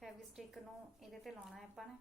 ਫੈਵਿਸਟਿਕ ਨੂੰ ਇਹਦੇ ਤੇ ਲਾਉਣਾ ਹੈ ਆਪਾਂ ਨੇ।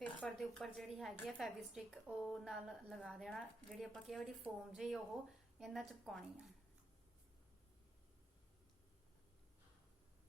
ਪੇਪਰ ਦੇ ਉੱਪਰ ਜਿਹੜੀ ਹੈਗੀ ਆ ਫੈਵਿਸਟਿਕ ਉਹ ਨਾਲ ਲਗਾ ਦੇਣਾ। ਜਿਹੜੀ ਆਪਾਂ ਕਿਹਾ ਉਹਦੀ ਫੋਮ ਜਿਹੀ ਉਹ ਇਹਨਾਂ ਚਿਪਕਾਉਣੀ ਆ।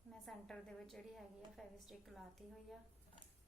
ਮੈਂ ਸੈਂਟਰ ਦੇ ਵਿੱਚ ਜਿਹੜੀ ਹੈਗੀ ਆ ਫੈਵਿਸਟਿਕ ਲਾਤੀ ਹੋਈ ਆ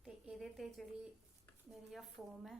ਤੇ ਇਹਦੇ ਤੇ ਜਿਹੜੀ ਮੇਰੀ ਆ ਫੋਮ ਹੈ,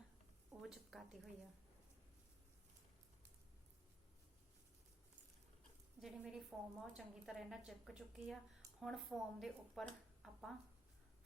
ਉਹ ਚਿਪਕਾਤੀ ਹੋਈ ਆ। ਜਿਹੜੀ ਮੇਰੀ ਫੋਮ ਆ, ਉਹ ਚੰਗੀ ਤਰ੍ਹਾਂ ਇਹਨਾਂ ਚਿਪਕ ਚੁੱਕੀ ਆ। ਹੁਣ ਫੋਮ ਦੇ ਉੱਪਰ ਆਪਾਂ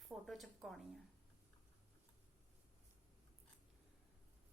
ਫੋਟੋ ਚਿਪਕਾਉਣੀ ਆ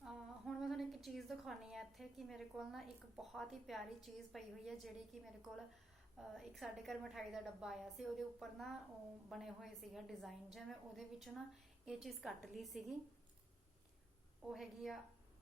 ਅਹ ਹੁਣ ਮੈਂ ਤੁਹਾਨੂੰ ਇੱਕ ਚੀਜ਼ ਦਿਖਾਉਣੀ ਹੈ ਇੱਥੇ ਕਿ ਮੇਰੇ ਕੋਲ ਨਾ ਇੱਕ ਬਹੁਤ ਹੀ ਪਿਆਰੀ ਚੀਜ਼ ਪਈ ਹੋਈ ਹੈ, ਜਿਹੜੀ ਕਿ ਮੇਰੇ ਕੋਲ ਇੱਕ ਸਾਡੇ ਘਰ ਮਠਾਈ ਦਾ ਡੱਬਾ ਆਇਆ ਸੀ, ਉਹਦੇ ਉੱਪਰ ਨਾ ਉਹ ਬਣੇ ਹੋਏ ਸੀਗਾ ਡਿਜ਼ਾਈਨ ਜਿਵੇਂ ਉਹਦੇ ਵਿੱਚ ਨਾ ਇਹ ਚੀਜ਼ ਕੱਟ ਲਈ ਸੀਗੀ। ਉਹ ਹੈਗੀ ਆ,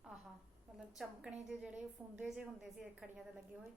ਆਹਾ, ਮਤਲਬ ਚਮਕਣੇ ਦੇ ਜਿਹੜੇ ਫੁੰਦੇ ਜਿਹੇ ਹੁੰਦੇ ਸੀ ਖੜੀਆਂ ਤੇ ਲੱਗੇ ਹੋਏ।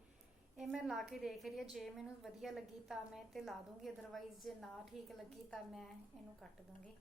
ਇਹ ਮੈਂ ਲਾ ਕੇ ਦੇਖ ਰਹੀ ਹਾਂ, ਜੇ ਮੈਨੂੰ ਵਧੀਆ ਲੱਗੀ ਤਾਂ ਮੈਂ ਤੇ ਲਾ ਦੂੰਗੀ ਅਦਰਵਾਈਜ਼ ਜੇ ਨਾ ਠੀਕ ਲੱਗੀ ਤਾਂ ਮੈਂ ਇਹਨੂੰ ਕੱਟ ਦੂੰਗੀ।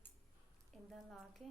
ਇਦਾਂ ਲਾ ਕੇ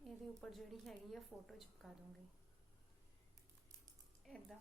ਇਹਦੇ ਉੱਪਰ ਜਿਹੜੀ ਹੈਗੀ ਆ ਫੋਟੋ ਚਿਪਕਾ ਦੂੰਗੀ। ਇਦਾਂ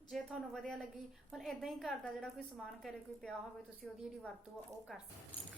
ਜੇ ਤੁਹਾਨੂੰ ਵਧੀਆ ਲੱਗੀ ਹੁਣ ਇਦਾਂ ਹੀ ਘਰ ਦਾ ਜਿਹੜਾ ਕੋਈ ਸਮਾਨ ਘਰੇ ਕੋਈ ਪਿਆ ਹੋਵੇ, ਤੁਸੀਂ ਉਹਦੀ ਜਿਹੜੀ ਵਰਤੋਂ ਆ, ਉਹ ਕਰ ਸਕਦੇ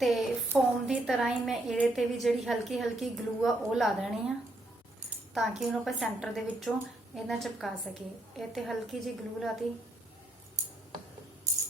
ਤੇ ਫੋਮ ਦੀ ਤਰ੍ਹਾਂ ਹੀ ਮੈਂ ਇਹਦੇ ਤੇ ਵੀ ਜਿਹੜੀ ਹਲਕੀ ਹਲਕੀ ਗਲੂ ਆ, ਉਹ ਲਾ ਦੇਣੀ ਆ, ਤਾਂ ਕਿ ਇਹਨੂੰ ਆਪਾਂ ਸੈਂਟਰ ਦੇ ਵਿੱਚੋਂ ਇਹਨਾਂ ਚਿਪਕਾ ਸਕੀਏ। ਇਹ ਤੇ ਹਲਕੀ ਜਿਹੀ ਗਲੂ ਲਾਤੀ।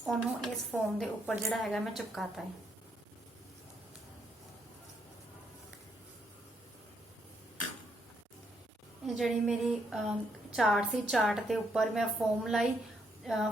ਉਹਨੂੰ ਇਸ ਫੋਮ ਦੇ ਉੱਪਰ ਜਿਹੜਾ ਹੈਗਾ, ਮੈਂ ਚਿਪਕਾਤਾ ਹੈ। ਜਿਹੜੀ ਮੇਰੀ ਅਮ, ਚਾਰਟ ਸੀ ਚਾਰਟ ਦੇ ਉੱਪਰ ਮੈਂ ਫੋਮ ਲਾਈ।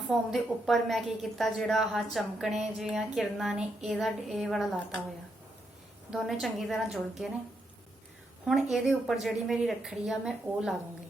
ਫੋਮ ਦੇ ਉੱਪਰ ਮੈਂ ਕੀ ਕੀਤਾ ਜਿਹੜਾ ਆਹ ਚਮਕਣੇ ਜਿਹੀਆਂ ਕਿਰਨਾਂ ਨੇ ਇਹਦਾ ਇਹ ਵਾਲਾ ਲਾਤਾ ਹੋਇਆ। ਦੋਨੇ ਚੰਗੀ ਤਰ੍ਹਾਂ ਜੁੜ ਗਏ ਨੇ। ਹੁਣ ਇਹਦੇ ਉੱਪਰ ਜਿਹੜੀ ਮੇਰੀ ਰੱਖੜੀ ਆ ਮੈਂ ਉਹ ਲਾ ਦੂੰਗੀ।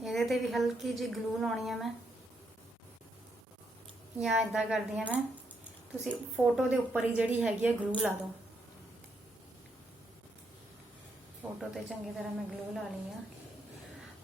ਇਹਦੇ ਤੇ ਵੀ ਹਲਕੀ ਜਿਹੀ ਗਲੂ ਲਾਉਣੀ ਆ ਮੈਂ। ਜਾਂ ਇਦਾਂ ਕਰਦੀ ਆ ਮੈਂ। ਤੁਸੀਂ ਫੋਟੋ ਦੇ ਉੱਪਰ ਹੀ ਜਿਹੜੀ ਹੈਗੀ ਆ ਗਲੂ ਲਾ ਦਿਓ। ਫੋਟੋ ਤੇ ਚੰਗੀ ਤਰ੍ਹਾਂ ਮੈਂ ਗਲੂ ਲਾ ਲਈ ਆ।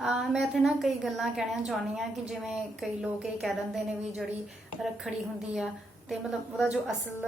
ਆ ਮੈਂ ਇੱਥੇ ਨਾ ਕਈ ਗੱਲਾਂ ਕਹਿਣੀਆਂ ਚਾਹੁੰਦੀ ਆ ਕਿ ਜਿਵੇਂ ਕਈ ਲੋਕ ਇਹ ਕਹਿ ਦਿੰਦੇ ਨੇ ਵੀ ਜਿਹੜੀ ਰੱਖੜੀ ਹੁੰਦੀ ਆ ਤੇ ਮਤਲਬ ਉਹਦਾ ਜੋ ਅਸਲ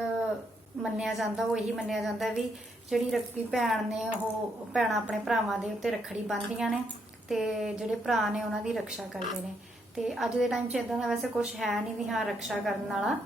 ਮੰਨਿਆ ਜਾਂਦਾ, ਉਹ ਇਹੀ ਮੰਨਿਆ ਜਾਂਦਾ ਵੀ ਜਿਹੜੀ ਰੱਖੀ ਭੈਣ ਨੇ ਉਹ ਭੈਣਾਂ ਆਪਣੇ ਭਰਾਵਾਂ ਦੇ ਉੱਤੇ ਰੱਖੜੀ ਬੰਨ੍ਹਦੀਆਂ ਨੇ ਤੇ ਜਿਹੜੇ ਭਰਾ ਨੇ ਉਹਨਾਂ ਦੀ ਰੱਖਿਆ ਕਰਦੇ ਨੇ। ਤੇ ਅੱਜ ਦੇ ਟਾਈਮ 'ਚ ਇਦਾਂ ਦਾ ਵੈਸੇ ਕੁਝ ਹੈ ਨਹੀਂ ਵੀ ਹਾਂ, ਰੱਖਿਆ ਕਰਨ ਵਾਲਾ।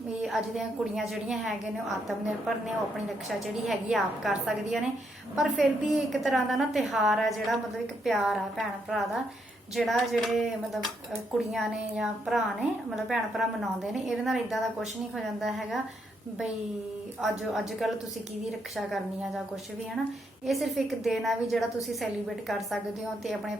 ਵੀ ਅੱਜ ਦੀਆਂ ਕੁੜੀਆਂ ਜਿਹੜੀਆਂ ਹੈਗੇ ਨੇ, ਉਹ ਆਤਮ ਨਿਰਭਰ ਨੇ, ਉਹ ਆਪਣੀ ਰੱਖਿਆ ਜਿਹੜੀ ਹੈਗੀ ਆਪ ਕਰ ਸਕਦੀਆਂ ਨੇ। ਪਰ ਫਿਰ ਵੀ ਇੱਕ ਤਰ੍ਹਾਂ ਦਾ ਨਾ ਤਿਹਾਰ ਆ ਜਿਹੜਾ, ਮਤਲਬ ਇੱਕ ਪਿਆਰ ਆ ਭੈਣ ਭਰਾ ਦਾ, ਜਿਹੜਾ ਜਿਹੜੇ ਮਤਲਬ ਕੁੜੀਆਂ ਨੇ ਜਾਂ ਭਰਾ ਨੇ, ਮਤਲਬ ਭੈਣ ਭਰਾ ਮਨਾਉਂਦੇ ਨੇ, ਇਹਦੇ ਨਾਲ ਇਦਾਂ ਦਾ ਕੁਝ ਨਹੀਂ ਹੋ ਜਾਂਦਾ ਹੈਗਾ ਬਈ ਅੱਜ ਅੱਜ ਕੱਲ ਤੁਸੀਂ ਕਿਹਦੀ ਰੱਖਿਆ ਕਰਨੀ ਆ ਜਾਂ ਕੁਝ ਵੀ, ਹਨਾ? ਇਹ ਸਿਰਫ ਇੱਕ ਦਿਨ ਆ ਵੀ ਜਿਹੜਾ ਤੁਸੀਂ ਸੈਲੀਬ੍ਰੇਟ ਕਰ ਸਕਦੇ ਹੋ ਤੇ ਆਪਣੇ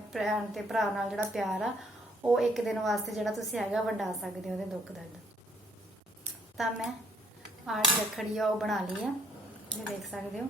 ਭੈਣ ਤੇ ਭਰਾ ਨਾਲ ਜਿਹੜਾ ਪਿਆਰ ਆ, ਉਹ ਇੱਕ ਦਿਨ ਵਾਸਤੇ ਜਿਹੜਾ ਤੁਸੀਂ ਹੈਗਾ, ਵੰਡਾ ਸਕਦੇ ਹੋ ਉਹਦੇ ਦੁੱਖ ਦਰਦ ਤਾਂ ਮੈਂ ਆਹ ਰੱਖੜੀ ਆ, ਉਹ ਬਣਾ ਲਈ ਆ। ਇਹ ਦੇਖ ਸਕਦੇ ਹੋ।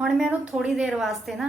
ਹੁਣ ਮੈਂ ਇਹਨੂੰ ਥੋੜੀ ਦੇਰ ਵਾਸਤੇ ਨਾ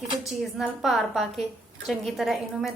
ਕਿਸੇ ਚੀਜ਼ ਨਾਲ ਭਾਰ ਪਾ ਕੇ ਚੰਗੀ ਤਰ੍ਹਾਂ ਇਹਨੂੰ ਮੈਂ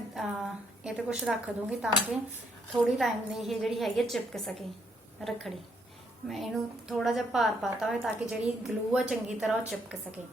ਇਹ ਤੇ ਕੁਝ ਰੱਖ ਦੂੰਗੀ ਤਾਂ ਕਿ ਥੋੜੀ ਟਾਈਮ ਲਈ ਇਹ ਜਿਹੜੀ ਹੈਗੀ ਆ, ਚਿਪਕ ਸਕੇ ਰੱਖੜੀ। ਮੈਂ ਇਹਨੂੰ ਥੋੜਾ ਜਿਹਾ ਭਾਰ ਪਾਤਾ ਹੋਇਆ ਤਾਂ ਕਿ ਜਿਹੜੀ ਗਲੂ ਆ, ਚੰਗੀ ਤਰ੍ਹਾਂ ਉਹ ਚਿਪਕ ਸਕੇ।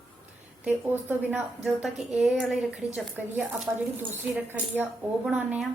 ਤੇ ਉਸ ਤੋਂ ਬਿਨਾ ਜਦੋਂ ਤੱਕ ਇਹ ਵਾਲੀ ਰੱਖੜੀ ਚਿਪਕਦੀ ਆ, ਆਪਾਂ ਜਿਹੜੀ ਦੂਸਰੀ ਰੱਖੜੀ ਆ, ਉਹ ਬਣਾਉਨੇ ਆ।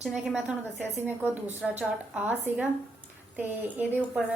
ਜਿਵੇਂ ਕਿ ਮੈਂ ਤੁਹਾਨੂੰ ਦੱਸਿਆ ਸੀ, ਮੇਰੇ ਕੋਲ ਦੂਸਰਾ ਚਾਰਟ ਆ ਸੀਗਾ ਤੇ ਇਹਦੇ ਉੱਪਰ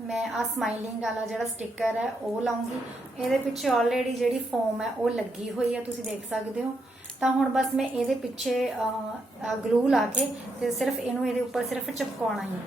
ਮੈਂ ਆ ਸਮਾਈਲਿੰਗ ਵਾਲਾ ਜਿਹੜਾ ਸਟicker ਹੈ, ਉਹ ਲਾਉਂਗੀ। ਇਹਦੇ ਪਿੱਛੇ ਆਲਰੇਡੀ ਜਿਹੜੀ ਫੋਮ ਹੈ, ਉਹ ਲੱਗੀ ਹੋਈ ਹੈ, ਤੁਸੀਂ ਦੇਖ ਸਕਦੇ ਹੋ। ਤਾਂ ਹੁਣ ਬਸ ਮੈਂ ਇਹਦੇ ਪਿੱਛੇ ਗਲੂ ਲਾ ਕੇ ਤੇ ਸਿਰਫ ਇਹਨੂੰ ਇਹਦੇ ਉੱਪਰ ਸਿਰਫ ਚਿਪਕਾਉਣਾ ਹੀ ਹੈ।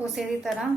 ਉਸੇ ਦੀ ਤਰ੍ਹਾਂ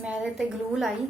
ਮੈਂ ਇਹਦੇ ਤੇ ਗਲੂ ਲਾਈ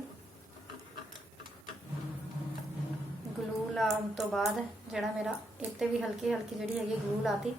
ਗਲੂ ਲਾਉਣ ਤੋਂ ਬਾਅਦ ਜਿਹੜਾ ਮੇਰਾ ਇੱਥੇ ਵੀ ਹਲਕੀ ਹਲਕੀ ਜਿਹੜੀ ਹੈਗੀ ਗਲੂ ਲਾਤੀ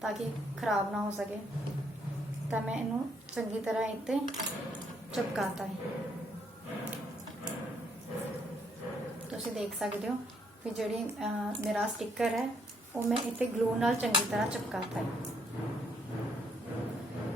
ਤਾਂ ਕਿ ਖਰਾਬ ਨਾ ਹੋ ਸਕੇ। ਤਾਂ ਮੈਂ ਇਹਨੂੰ ਚੰਗੀ ਤਰ੍ਹਾਂ ਇੱਥੇ ਚਿਪਕਾਤਾ ਹੈ। ਤੁਸੀਂ ਦੇਖ ਸਕਦੇ ਹੋ ਕਿ ਜਿਹੜੀ ਅਹ, ਮੇਰਾ ਸਟicker ਹੈ ਉਹ ਮੈਂ ਇੱਥੇ ਗਲੂ ਨਾਲ ਚੰਗੀ ਤਰ੍ਹਾਂ ਚਿਪਕਾਤਾ ਹੈ।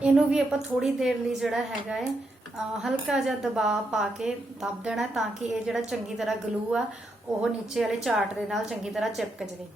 ਇਹਨੂੰ ਵੀ ਆਪਾਂ ਥੋੜੀ ਦੇਰ ਲਈ ਜਿਹੜਾ ਹੈਗਾ ਹੈ ਹਲਕਾ ਜਿਹਾ ਦਬਾਅ ਪਾ ਕੇ ਦੱਬ ਦੇਣਾ ਤਾਂ ਕਿ ਇਹ ਜਿਹੜਾ ਚੰਗੀ ਤਰ੍ਹਾਂ ਗਲੂ ਆ, ਉਹ ਨੀਚੇ ਵਾਲੇ ਚਾਰਟ ਦੇ ਨਾਲ ਚੰਗੀ ਤਰ੍ਹਾਂ ਚਿਪਕ ਜਾਵੇ।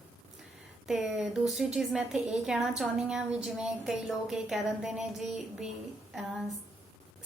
ਤੇ ਦੂਸਰੀ ਚੀਜ਼ ਮੈਂ ਇੱਥੇ ਇਹ ਕਹਿਣਾ ਚਾਹੁੰਦੀ ਆ ਵੀ ਜਿਵੇਂ ਕਈ ਲੋਕ ਇਹ ਕਹਿ ਦਿੰਦੇ ਨੇ ਜੀ ਵੀ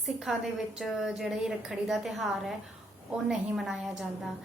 ਸਿੱਖਾਂ ਦੇ ਵਿੱਚ ਜਿਹੜਾ ਇਹ ਰੱਖੜੀ ਦਾ ਤਿਹਾਰ ਹੈ, ਉਹ ਨਹੀਂ ਮਨਾਇਆ ਜਾਂਦਾ।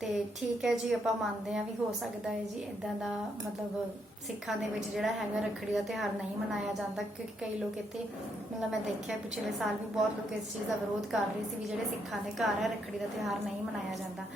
ਤੇ ਠੀਕ ਹੈ ਜੀ, ਆਪਾਂ ਮੰਨਦੇ ਆ ਵੀ ਹੋ ਸਕਦਾ ਹੈ ਜੀ ਇਦਾਂ ਦਾ ਮਤਲਬ ਸਿੱਖਾਂ ਦੇ ਵਿੱਚ ਜਿਹੜਾ ਹੈਗਾ ਰੱਖੜੀ ਦਾ ਤਿਹਾਰ ਨਹੀਂ ਮਨਾਇਆ ਜਾਂਦਾ, ਕਿਉਂਕਿ ਕਈ ਲੋਕ ਇੱਥੇ, ਮਤਲਬ ਮੈਂ ਦੇਖਿਆ ਪਿਛਲੇ ਸਾਲ ਵੀ ਬਹੁਤ ਲੋਕ ਇਸ ਚੀਜ਼ ਦਾ ਵਿਰੋਧ ਕਰ ਰਹੇ ਸੀ ਵੀ ਜਿਹੜੇ ਸਿੱਖਾਂ ਦੇ ਘਰ ਹੈ, ਰੱਖੜੀ ਦਾ ਤਿਹਾਰ ਨਹੀਂ ਮਨਾਇਆ ਜਾਂਦਾ।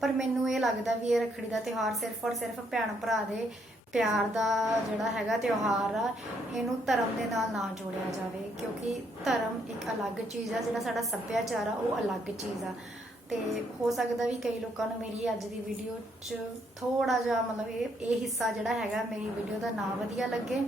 ਪਰ ਮੈਨੂੰ ਇਹ ਲੱਗਦਾ ਵੀ ਇਹ ਰੱਖੜੀ ਦਾ ਤਿਹਾਰ ਸਿਰਫ ਔਰ ਸਿਰਫ ਭੈਣ ਭਰਾ ਦੇ ਪਿਆਰ ਦਾ ਜਿਹੜਾ ਹੈਗਾ ਤਿਉਹਾਰ ਆ, ਇਹਨੂੰ ਧਰਮ ਦੇ ਨਾਲ ਨਾ ਜੋੜਿਆ ਜਾਵੇ, ਕਿਉਂਕਿ ਧਰਮ ਇੱਕ ਅਲੱਗ ਚੀਜ਼ ਆ, ਜਿਹੜਾ ਸਾਡਾ ਸੱਭਿਆਚਾਰ ਆ, ਉਹ ਅਲੱਗ ਚੀਜ਼ ਆ। ਤੇ ਹੋ ਸਕਦਾ ਵੀ ਕਈ ਲੋਕਾਂ ਨੂੰ ਮੇਰੀ ਅੱਜ ਦੀ ਵੀਡੀਓ 'ਚ ਥੋੜਾ ਜਿਹਾ ਮਤਲਬ ਇਹ ਇਹ ਹਿੱਸਾ ਜਿਹੜਾ ਹੈਗਾ ਮੇਰੀ ਵੀਡੀਓ ਦਾ ਨਾ ਵਧੀਆ ਲੱਗੇ।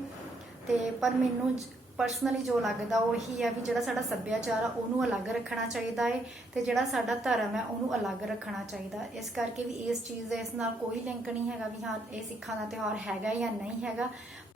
ਤੇ ਪਰ ਮੈਨੂੰ ਪਰਸਨਲੀ ਜੋ ਲੱਗਦਾ ਉਹ ਇਹੀ ਆ ਵੀ ਜਿਹੜਾ ਸਾਡਾ ਸੱਭਿਆਚਾਰ ਆ, ਉਹਨੂੰ ਅਲੱਗ ਰੱਖਣਾ ਚਾਹੀਦਾ ਹੈ ਤੇ ਜਿਹੜਾ ਸਾਡਾ ਧਰਮ ਹੈ ਉਹਨੂੰ ਅਲੱਗ ਰੱਖਣਾ ਚਾਹੀਦਾ। ਇਸ ਕਰਕੇ ਵੀ ਇਸ ਚੀਜ਼ ਦਾ ਇਸ ਨਾਲ ਕੋਈ ਲਿੰਕ ਨਹੀਂ ਹੈਗਾ ਵੀ ਹਾਂ, ਇਹ ਸਿੱਖਾਂ ਦਾ ਤਿਉਹਾਰ ਹੈਗਾ ਜਾਂ ਨਹੀਂ ਹੈਗਾ।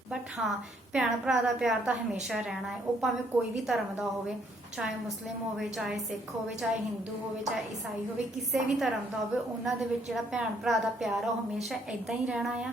ਬਟ ਹਾਂ, ਭੈਣ ਭਰਾ ਦਾ ਪਿਆਰ ਤਾਂ ਹਮੇਸ਼ਾ ਰਹਿਣਾ ਹੈ। ਉਹ ਭਾਵੇਂ ਕੋਈ ਵੀ ਧਰਮ ਦਾ ਹੋਵੇ, ਚਾਹੇ ਮੁਸਲਿਮ ਹੋਵੇ, ਚਾਹੇ ਸਿੱਖ ਹੋਵੇ, ਚਾਹੇ ਹਿੰਦੂ ਹੋਵੇ, ਚਾਹੇ ਈਸਾਈ ਹੋਵੇ, ਕਿਸੇ ਵੀ ਧਰਮ ਦਾ ਹੋਵੇ, ਉਹਨਾਂ ਦੇ ਵਿੱਚ ਜਿਹੜਾ ਭੈਣ ਭਰਾ ਦਾ ਪਿਆਰ ਆ, ਉਹ ਹਮੇਸ਼ਾ ਇਦਾਂ ਹੀ ਰਹਿਣਾ ਆ।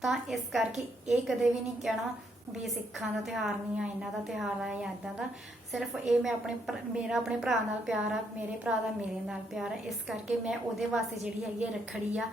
ਤਾਂ ਇਸ ਕਰਕੇ ਇਹ ਕਦੇ ਵੀ ਨਹੀਂ ਕਹਿਣਾ ਵੀ ਇਹ ਸਿੱਖਾਂ ਦਾ ਤਿਉਹਾਰ ਨਹੀਂ ਆ, ਇਹਨਾਂ ਦਾ ਤਿਉਹਾਰ ਆ ਜਾਂ ਇਦਾਂ ਦਾ। ਸਿਰਫ ਇਹ ਮੈਂ ਆਪਣੇ ਮੇਰਾ ਆਪਣੇ ਭਰਾ ਨਾਲ ਪਿਆਰ ਆ, ਮੇਰੇ ਭਰਾ ਦਾ ਮੇਰੇ ਨਾਲ ਪਿਆਰ ਆ। ਇਸ ਕਰਕੇ ਮੈਂ ਉਹਦੇ ਵਾਸਤੇ ਜਿਹੜੀ ਹੈਗੀ ਆ, ਰੱਖੜੀ ਆ,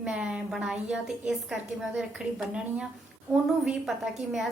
ਮੈਂ ਬਣਾਈ ਆ ਤੇ ਇਸ ਕਰਕੇ ਮੈਂ ਉਹਦੇ ਰੱਖੜੀ ਬੰਨਣੀ ਆ। ਉਹਨੂੰ ਵੀ ਪਤਾ ਕਿ ਮੈਂ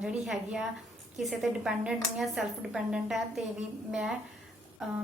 ਜਿਹੜੀ ਹੈਗੀ ਆ, ਕਿਸੇ ਤੇ ਡਿਪੈਂਡੈਂਟ ਨਹੀਂ ਆ ਸੈਲਫ ਡਿਪੈਂਡੈਂਟ ਹੈ ਤੇ ਵੀ ਮੈਂ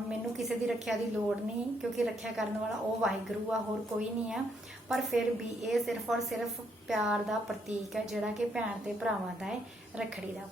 ਮੈਨੂੰ ਕਿਸੇ ਦੀ ਰੱਖਿਆ ਦੀ ਲੋੜ ਨਹੀਂ, ਕਿਉਂਕਿ ਰੱਖਿਆ ਕਰਨ ਵਾਲਾ ਉਹ ਵਾਹਿਗੁਰੂ ਆ, ਹੋਰ ਕੋਈ ਨਹੀਂ ਆ। ਪਰ ਫਿਰ ਵੀ ਇਹ ਸਿਰਫ ਔਰ ਸਿਰਫ ਪਿਆਰ ਦਾ ਪ੍ਰਤੀਕ ਹੈ ਜਿਹੜਾ ਕਿ ਭੈਣ ਤੇ ਭਰਾਵਾਂ ਦਾ ਹੈ ਰੱਖੜੀ ਦਾ।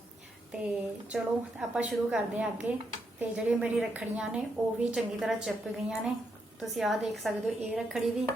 ਤੇ ਚਲੋ, ਆਪਾਂ ਸ਼ੁਰੂ ਕਰਦੇ ਹਾਂ ਅੱਗੇ, ਤੇ ਜਿਹੜੀ ਮੇਰੀ ਰੱਖੜੀਆਂ ਨੇ, ਉਹ ਵੀ ਚੰਗੀ ਤਰ੍ਹਾਂ ਚਿਪਕ ਗਈਆਂ ਨੇ। ਤੁਸੀਂ ਆਹ ਦੇਖ ਸਕਦੇ ਹੋ, ਇਹ ਰੱਖੜੀ ਵੀ,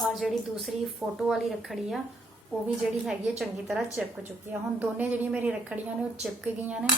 ਔਰ ਜਿਹੜੀ ਦੂਸਰੀ ਫੋਟੋ ਵਾਲੀ ਰੱਖੜੀ ਆ ਉਹ ਵੀ ਜਿਹੜੀ ਹੈਗੀ ਹੈ ਚੰਗੀ ਤਰ੍ਹਾਂ ਚਿਪਕ ਚੁੱਕੀ ਹੈ ਹੁਣ ਦੋਨੇ ਜਿਹੜੀਆਂ ਮੇਰੀ ਰੱਖੜੀਆਂ ਨੇ ਉਹ ਚਿਪਕ ਗਈਆਂ ਨੇ।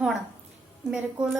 ਹੁਣ ਮੇਰੇ ਕੋਲ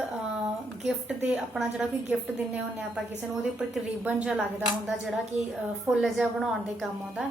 ਗਿਫਟ ਦੇ ਆਪਣਾ ਜਿਹੜਾ ਵੀ ਗਿਫਟ ਦਿੰਨੇ ਹੁੰਨੇ ਆਪਾਂ ਕਿਸੇ ਨੂੰ, ਉਹਦੇ ਉੱਪਰ ਇੱਕ ਰਿਬਨ ਜਿਹਾ ਲੱਗਦਾ ਹੁੰਦਾ ਜਿਹੜਾ ਕਿ ਫੁੱਲ ਜਿਹਾ ਬਣਾਉਣ ਦੇ ਕੰਮ ਆਉਂਦਾ।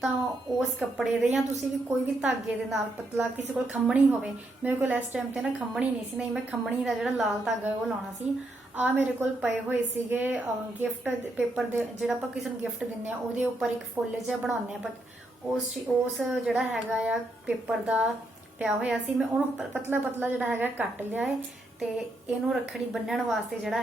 ਤਾਂ ਉਸ ਕੱਪੜੇ ਦੇ ਜਾਂ ਤੁਸੀਂ ਵੀ ਕੋਈ ਵੀ ਧਾਗੇ ਦੇ ਨਾਲ ਪਤਲਾ ਕਿਸੇ ਕੋਲ ਖੰਮਣੀ ਹੋਵੇ। ਮੇਰੇ ਕੋਲ ਇਸ ਟਾਈਮ ਤੇ ਨਾ ਖੰਮਣੀ ਨਹੀਂ ਸੀ, ਨਹੀਂ ਮੈਂ ਖੰਮਣੀ ਦਾ ਜਿਹੜਾ ਲਾਲ ਧਾਗਾ ਉਹ ਲਾਉਣਾ ਸੀ। ਆ ਮੇਰੇ ਕੋਲ ਪਏ ਹੋਏ ਸੀਗੇ ਗਿਫਟ ਪੇਪਰ ਦੇ, ਜਿਹੜਾ ਆਪਾਂ ਕਿਸੇ ਨੂੰ ਗਿਫਟ ਦਿੰਨੇ ਆ, ਉਹਦੇ ਉੱਪਰ ਇੱਕ ਫੁੱਲ ਜਿਹਾ ਬਣਾਉਂਦੇ ਆ ਬਟ ਉਸ ਉਸ ਜਿਹੜਾ ਹੈਗਾ ਆ, ਪੇਪਰ ਦਾ ਪਿਆ ਹੋਇਆ ਸੀ, ਮੈਂ ਉਹਨੂੰ ਪਤਲਾ ਪਤਲਾ ਜਿਹੜਾ ਹੈਗਾ ਕੱਟ ਲਿਆ ਹੈ ਤੇ ਇਹਨੂੰ ਰੱਖੜੀ ਬੰਨਣ ਵਾਸਤੇ ਜਿਹੜਾ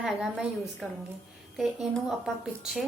ਹੈਗਾ ਮੈਂ ਯੂਜ਼ ਕਰੂੰਗੀ। ਤੇ ਇਹਨੂੰ ਆਪਾਂ ਪਿੱਛੇ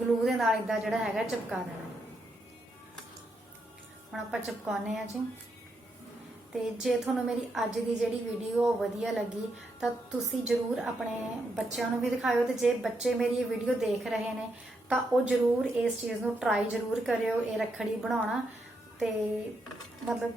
ਗਲੂ ਦੇ ਨਾਲ ਇਦਾਂ ਜਿਹੜਾ ਹੈਗਾ ਚਿਪਕਾ ਦੇਣਾ। ਹੁਣ ਆਪਾਂ ਚਿਪਕਾਉਨੇ ਆ ਜੀ। ਤੇ ਜੇ ਤੁਹਾਨੂੰ ਮੇਰੀ ਅੱਜ ਦੀ ਜਿਹੜੀ ਵੀਡੀਓ ਵਧੀਆ ਲੱਗੀ, ਤਾਂ ਤੁਸੀਂ ਜਰੂਰ ਆਪਣੇ ਬੱਚਿਆਂ ਨੂੰ ਵੀ ਦਿਖਾਇਓ ਤੇ ਜੇ ਬੱਚੇ ਮੇਰੀ ਇਹ ਵੀਡੀਓ ਦੇਖ ਰਹੇ ਨੇ, ਤਾਂ ਉਹ ਜਰੂਰ ਇਸ ਚੀਜ਼ ਨੂੰ ਟਰਾਈ ਜਰੂਰ ਕਰਿਓ, ਇਹ ਰੱਖੜੀ ਬਣਾਉਣਾ ਤੇ ਮਤਲਬ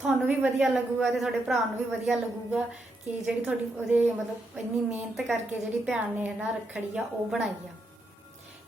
ਤੁਹਾਨੂੰ ਵੀ ਵਧੀਆ ਲੱਗੂਗਾ ਤੇ ਤੁਹਾਡੇ ਭਰਾ ਨੂੰ ਵੀ ਵਧੀਆ ਲੱਗੂਗਾ ਕਿ ਜਿਹੜੀ ਤੁਹਾਡੀ ਉਹਦੇ ਮਤਲਬ ਇੰਨੀ ਮਿਹਨਤ ਕਰਕੇ ਜਿਹੜੀ ਭੈਣ ਨੇ ਨਾ ਰੱਖੜੀ ਆ, ਉਹ ਬਣਾਈ ਆ।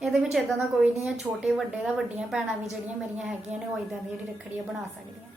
ਇਹਦੇ ਵਿੱਚ ਇਦਾਂ ਦਾ ਕੋਈ ਨਹੀਂ ਹੈ, ਛੋਟੇ ਵੱਡੇ ਦਾ ਵੱਡੀਆਂ ਭੈਣਾਂ ਵੀ ਜਿਹੜੀਆਂ ਮੇਰੀਆਂ ਹੈਗੀਆਂ ਨੇ, ਉਹ ਇਦਾਂ ਦੀ ਜਿਹੜੀ ਰੱਖੜੀ ਆ ਬਣਾ ਸਕਦੀਆਂ।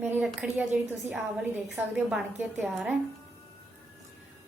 ਮੇਰੀ ਰੱਖੜੀ ਆ ਜਿਹੜੀ ਤੁਸੀਂ ਆਹ ਵਾਲੀ ਦੇਖ ਸਕਦੇ ਹੋ, ਬਣ ਕੇ ਤਿਆਰ ਹੈ।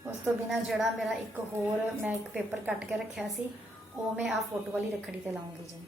ਉਸ ਤੋਂ ਬਿਨਾ ਜਿਹੜਾ ਮੇਰਾ ਇੱਕ ਹੋਰ ਮੈਂ ਇੱਕ ਪੇਪਰ ਕੱਟ ਕੇ ਰੱਖਿਆ ਸੀ, ਉਹ ਮੈਂ ਆਹ ਫੋਟੋ ਵਾਲੀ ਰੱਖੜੀ ਤੇ ਲਾਉਂਗੀ ਜੀ।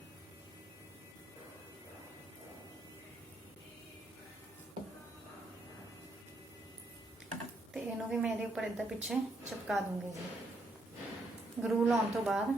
ਤੇ ਇਹਨੂੰ ਵੀ ਮੈਂ ਇਹਦੇ ਉੱਪਰ ਇਦਾਂ ਪਿੱਛੇ ਚਿਪਕਾ ਦੂੰਗੀ ਜੀ। ਗਰੂ ਲਾਉਣ ਤੋਂ ਬਾਅਦ।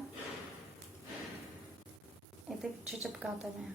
ਇਹਦੇ ਪਿੱਛੇ ਚਿਪਕਾਤਾ ਮੈਂ।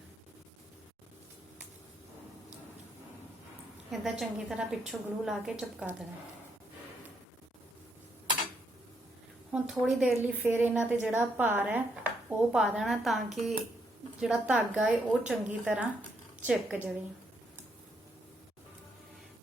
ਇਦਾਂ ਚੰਗੀ ਤਰ੍ਹਾਂ ਪਿੱਛੋਂ ਗਲੂ ਲਾ ਕੇ ਚਿਪਕਾ ਦੇਣਾ। ਹੁਣ ਥੋੜੀ ਦੇਰ ਲਈ ਫੇਰ ਇਹਨਾਂ ਤੇ ਜਿਹੜਾ ਭਾਰ ਹੈ, ਉਹ ਪਾ ਦੇਣਾ ਤਾਂ ਕਿ ਜਿਹੜਾ ਧਾਗਾ ਹੈ, ਉਹ ਚੰਗੀ ਤਰ੍ਹਾਂ ਚਿਪਕ ਜਾਵੇ।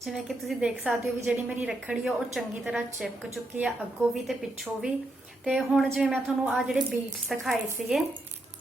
ਜਿਵੇਂ ਕਿ ਤੁਸੀਂ ਦੇਖ ਸਕਦੇ ਹੋ ਵੀ ਜਿਹੜੀ ਮੇਰੀ ਰੱਖੜੀ ਆ, ਉਹ ਚੰਗੀ ਤਰ੍ਹਾਂ ਚਿਪਕ ਚੁੱਕੀ ਆ, ਅੱਗੋਂ ਵੀ ਤੇ ਪਿੱਛੋਂ ਵੀ। ਤੇ ਹੁਣ ਜਿਵੇਂ ਮੈਂ ਤੁਹਾਨੂੰ ਆ ਜਿਹੜੇ ਬੀਟਸ ਦਿਖਾਏ ਸੀਗੇ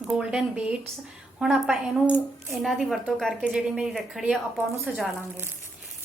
골ਡਨ ਬੀਟਸ ਹੁਣ ਆਪਾਂ ਇਹਨੂੰ, ਇਹਨਾਂ ਦੀ ਵਰਤੋਂ ਕਰਕੇ ਜਿਹੜੀ ਮੇਰੀ ਰੱਖੜੀ ਆ, ਆਪਾਂ ਉਹਨੂੰ ਸਜਾ ਲਾਂਗੇ।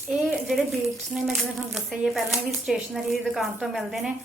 ਇਹ ਜਿਹੜੇ ਬੀਟਸ ਨੇ, ਮੈਂ ਜਿਵੇਂ ਤੁਹਾਨੂੰ ਦੱਸਿਆ ਹੀ ਪਹਿਲਾਂ ਵੀ ਸਟੇਸ਼ਨਰੀ ਦੀ ਦੁਕਾਨ ਤੋਂ ਮਿਲਦੇ ਨੇ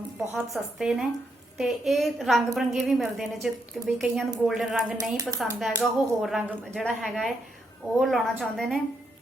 ਬਹੁਤ ਸਸਤੇ ਨੇ ਤੇ ਇਹ ਰੰਗ ਬਰੰਗੇ ਵੀ ਮਿਲਦੇ ਨੇ, ਜੇ ਵੀ ਕਈਆਂ ਨੂੰ 골ਡਨ ਰੰਗ ਨਹੀਂ ਪਸੰਦ ਹੈਗਾ, ਉਹ ਹੋਰ ਰੰਗ ਜਿਹੜਾ ਹੈਗਾ ਹੈ, ਉਹ ਲਾਉਣਾ ਚਾਹੁੰਦੇ ਨੇ,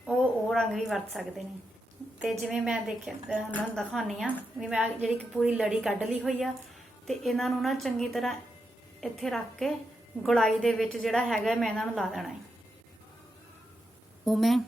ਉਹ ਉਹ ਰੰਗ ਵੀ ਵਰਤ ਸਕਦੇ ਨੇ। ਤੇ ਜਿਵੇਂ ਮੈਂ ਦੇਖਿਆ, ਅਹ, ਮੈਂ ਦਿਖਾਉਣੀ ਆ ਵੀ ਮੈਂ ਜਿਹੜੀ ਪੂਰੀ ਲੜੀ ਕੱਢ ਲਈ ਹੋਈ ਆ, ਤੇ ਇਹਨਾਂ ਨੂੰ ਨਾ ਚੰਗੀ ਤਰ੍ਹਾਂ ਇੱਥੇ ਰੱਖ ਕੇ ਗੁਲਾਈ ਦੇ ਵਿੱਚ ਜਿਹੜਾ ਹੈਗਾ, ਮੈਂ ਇਹਨਾਂ ਨੂੰ ਲਾ ਦੇਣਾ ਹੈ। ਉਹ ਮੈਂ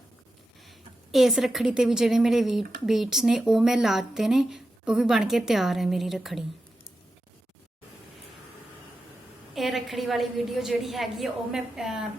ਇਸ ਰੱਖੜੀ ਤੇ ਵੀ ਜਿਹੜੇ ਮੇਰੇ ਬੀਟਸ ਨੇ, ਉਹ ਮੈਂ ਲਾ ਦਿੱਤੇ ਨੇ। ਉਹ ਵੀ ਬਣ ਕੇ ਤਿਆਰ ਹੈ ਮੇਰੀ ਰੱਖੜੀ। ਇਹ ਰੱਖੜੀ ਵਾਲੀ ਵੀਡੀਓ ਜਿਹੜੀ ਹੈਗੀ ਹੈ ਉਹ ਮੈਂ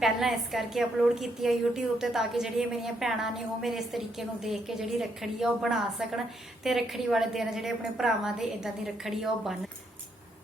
ਪਹਿਲਾਂ ਇਸ ਕਰਕੇ ਅਪਲੋਡ ਕੀਤੀ ਹੈ YouTube ਤੇ, ਤਾਂ ਕਿ ਜਿਹੜੀਆਂ ਮੇਰੀਆਂ ਭੈਣਾਂ ਨੇ, ਉਹ ਮੇਰੇ ਇਸ ਤਰੀਕੇ ਨੂੰ ਦੇਖ ਕੇ ਜਿਹੜੀ ਰੱਖੜੀ ਆ, ਉਹ ਬਣਾ ਸਕਣ ਤੇ ਰੱਖੜੀ ਵਾਲੇ ਦਿਨ ਜਿਹੜੇ ਆਪਣੇ ਭਰਾਵਾਂ ਦੇ ਇਦਾਂ ਦੀ ਰੱਖੜੀ ਆ, ਉਹ ਬਣ।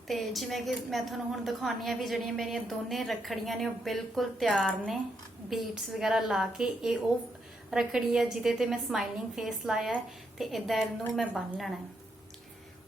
ਤੇ ਜਿਵੇਂ ਕਿ ਮੈਂ ਤੁਹਾਨੂੰ ਹੁਣ ਦਿਖਾਉਣੀ ਆ ਵੀ ਜਿਹੜੀਆਂ ਮੇਰੀਆਂ ਦੋਨੇ ਰੱਖੜੀਆਂ ਨੇ, ਉਹ ਬਿਲਕੁਲ ਤਿਆਰ ਨੇ। ਬੀਟਸ ਵਗੈਰਾ ਲਾ ਕੇ, ਇਹ ਉਹ ਰੱਖੜੀ ਹੈ ਜਿਹਦੇ ਤੇ ਮੈਂ ਸਮਾਈਲਿੰਗ ਫੇਸ ਲਾਇਆ ਹੈ ਤੇ ਇਦਾਂ ਇਹਨੂੰ ਮੈਂ ਬੰਨ ਲੈਣਾ ਹੈ।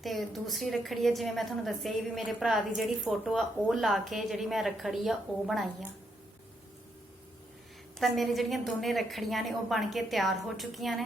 ਤੇ ਦੂਸਰੀ ਰੱਖੜੀ ਹੈ ਜਿਵੇਂ ਮੈਂ ਤੁਹਾਨੂੰ ਦੱਸਿਆ ਹੀ ਵੀ ਮੇਰੇ ਭਰਾ ਦੀ ਜਿਹੜੀ ਫੋਟੋ ਆ, ਉਹ ਲਾ ਕੇ ਜਿਹੜੀ ਮੈਂ ਰੱਖੜੀ ਆ, ਉਹ ਬਣਾਈ ਆ। ਤਾਂ ਮੇਰੇ ਜਿਹੜੀਆਂ ਦੋਨੇ ਰੱਖੜੀਆਂ ਨੇ, ਉਹ ਬਣ ਕੇ ਤਿਆਰ ਹੋ ਚੁੱਕੀਆਂ ਨੇ।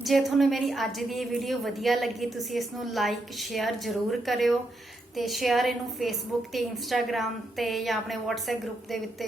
ਜੇ ਤੁਹਾਨੂੰ ਮੇਰੀ ਅੱਜ ਦੀ ਇਹ ਵੀਡੀਓ ਵਧੀਆ ਲੱਗੀ, ਤੁਸੀਂ ਇਸ ਨੂੰ ਲਾਈਕ ਸ਼ੇਅਰ ਜ਼ਰੂਰ ਕਰਿਓ ਤੇ ਸ਼ੇਅਰ ਇਹਨੂੰ ਫੇਸਬੁੱਕ ਤੇ ਇੰਸਟਾਗ੍ਰam ਤੇ ਜਾਂ ਆਪਣੇ WhatsApp ਗਰੁੱਪ ਦੇ ਵਿੱਚ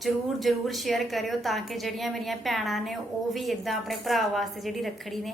ਜ਼ਰੂਰ ਜ਼ਰੂਰ ਸ਼ੇਅਰ ਕਰਿਓ ਤਾਂ ਕਿ ਜਿਹੜੀਆਂ ਮੇਰੀਆਂ ਭੈਣਾਂ ਨੇ, ਉਹ ਵੀ ਇਦਾਂ ਆਪਣੇ ਭਰਾ ਵਾਸਤੇ ਜਿਹੜੀ ਰੱਖੜੀ ਨੇ,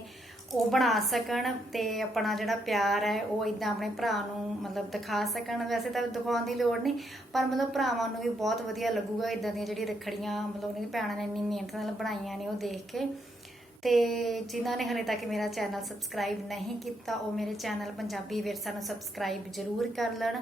ਉਹ ਬਣਾ ਸਕਣ ਤੇ ਆਪਣਾ ਜਿਹੜਾ ਪਿਆਰ ਹੈ, ਉਹ ਇਦਾਂ ਆਪਣੇ ਭਰਾ ਨੂੰ ਮਤਲਬ ਦਿਖਾ ਸਕਣ। ਵੈਸੇ ਤਾਂ ਦਿਖਾਉਣ ਦੀ ਲੋੜ ਨਹੀਂ, ਪਰ ਮਤਲਬ ਭਰਾਵਾਂ ਨੂੰ ਵੀ ਬਹੁਤ ਵਧੀਆ ਲੱਗੂਗਾ ਇਦਾਂ ਦੀਆਂ ਜਿਹੜੀ ਰੱਖੜੀਆਂ, ਮਤਲਬ ਉਹਨਾਂ ਦੀ ਭੈਣਾਂ ਨੇ ਇੰਨੀ ਮਿਹਨਤ ਨਾਲ ਬਣਾਈਆਂ ਨੇ ਉਹ ਦੇਖ ਕੇ। ਤੇ ਜਿਨ੍ਹਾਂ ਨੇ ਹਲੇ ਤੱਕ ਮੇਰਾ ਚੈਨਲ ਸਬਸਕ੍ਰਾਈਬ ਨਹੀਂ ਕੀਤਾ, ਉਹ ਮੇਰੇ ਚੈਨਲ ਪੰਜਾਬੀ ਵਿਰਸਾ ਨੂੰ ਸਬਸਕ੍ਰਾਈਬ ਜ਼ਰੂਰ ਕਰ ਲੈਣ।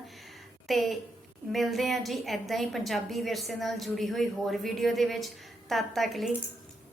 ਤੇ ਮਿਲਦੇ ਆ ਜੀ ਐਦਾਂ ਹੀ ਪੰਜਾਬੀ ਵਿਰਸੇ ਨਾਲ ਜੁੜੀ ਹੋਈ ਹੋਰ ਵੀਡੀਓ ਦੇ ਵਿੱਚ। ਤਦ ਤੱਕ ਲਈ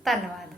ਧੰਨਵਾਦ।